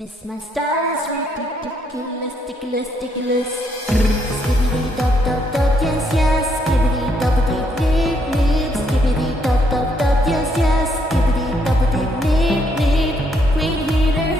Miss my is ridiculous, ridiculous, ridiculous. Skibidi dub dub dub, yes yes. Skibidi double dip nip nip. Skibidi yes yes. Skibidi double dip nip nip. Green heater,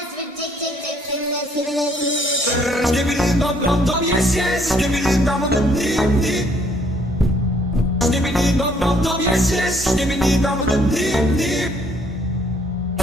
is ridiculous, ridiculous. Yes yes. Dip. Dum dum dum, yes yes. Skibidi dum dum dip dip.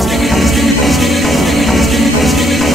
Skibidi skibidi skibidi skibidi skibidi skibidi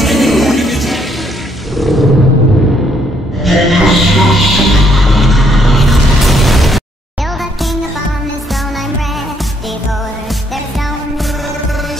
skibidi skibidi. Build a king upon this throne, I'm ready for their stone.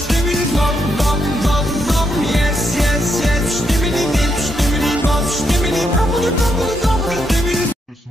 Skibidi dum dum dum dum, yes yes yes. Skibidi dip, skibidi dum, skibidi dum dum dum dum, skibidi.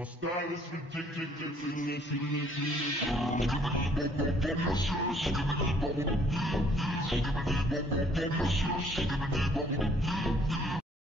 My style is ridiculous.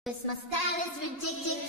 Miss my style is ridiculous.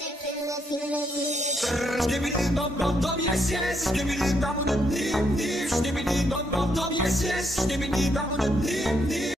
Skibidi dum yes yes. Skibidi dum dum. Dum yes yes. Skibidi dum dum dum yes yes. Skibidi dum dum dum, yes yes.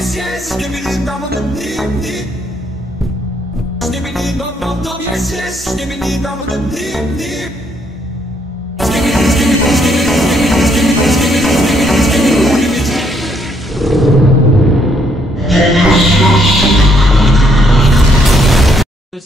yes yes. Skibidi dum dum dip dip. Skibidi dum dum dum, yes yes. Skibidi dum dum dip dip. Skibidi skibidi skibidi skibidi skibidi skibidi skibidi skibidi.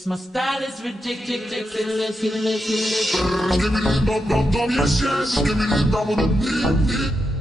My style is ridiculous, ridiculous. Skibidi dum dum dum, yes yes. Skibidi dum dum dip dip. Skibidi dum dum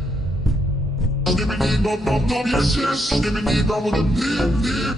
dum, yes yes. Skibidi dum dum dip dip.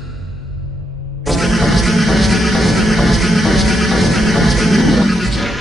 Skibidi skibidi skibidi skibidi skibidi skibidi skibidi skibidi.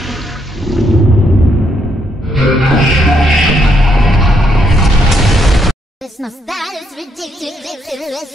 Miss my style is ridiculous, ridiculous.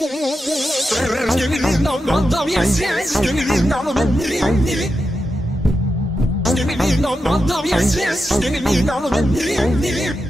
Skibidi dum dum dum, yes yes. Skibidi dum dum dip dip. Skibidi dum dum dum, yes yes. Skibidi dum dum dip dip. Skibidi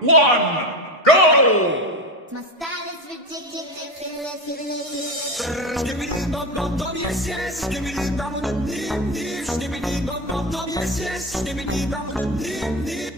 one, go! My style is ridiculous, ridiculous. Skibidi dum dum dum, yes yes. Skibidi dum dum dip dip. Skibidi dum dum dum, yes yes. Skibidi dum dum dip dip.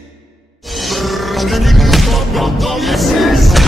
Skibidi dum dum dum, yes yes.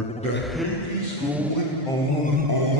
What the heck is going on?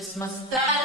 It's ridiculous,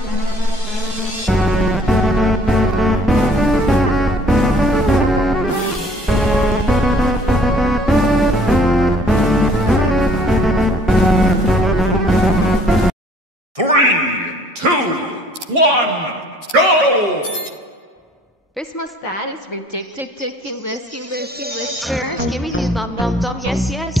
ridiculous, ridiculous. Sure, give me these bum bum bum. Yes, yes.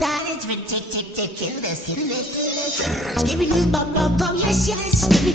It's my style, it's ridiculous, ridiculous. Give me this bum bum bum, yes, yes. Give me.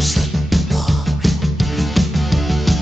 Sleepwalk.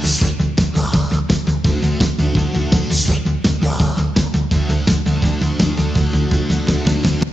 Sleepwalk. Sleepwalk.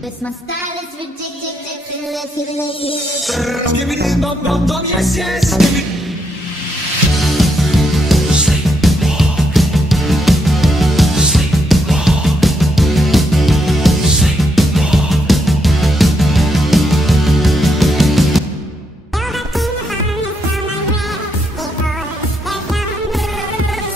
This my style is ridiculous, ridiculous. Give me this bum bum bum, yes, yes. Give me.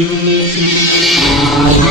Ridiculous, ridiculous.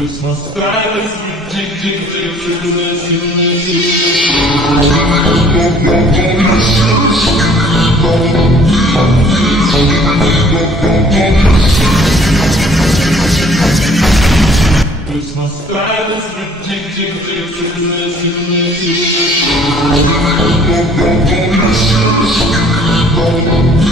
It's my style, it's ridiculous, ridiculous.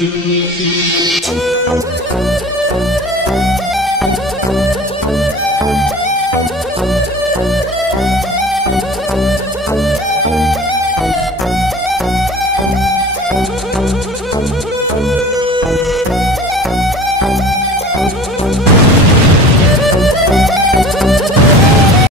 Ridiculous,